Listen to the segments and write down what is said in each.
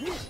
Yeah.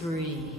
Spree.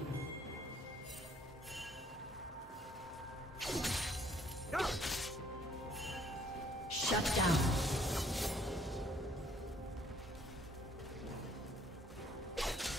Shut down.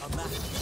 A match.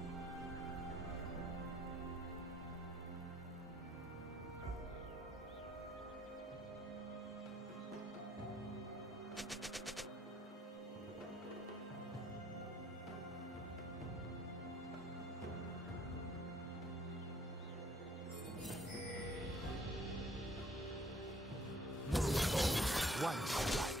One strike.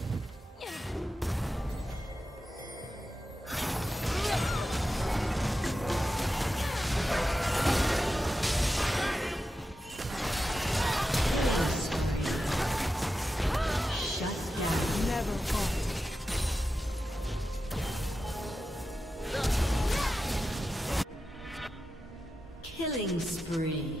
Spree.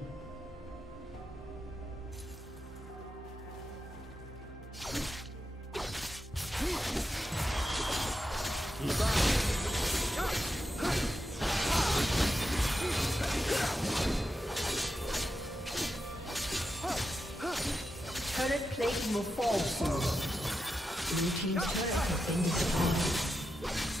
Blue team's turret has been destroyed.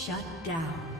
Shut down.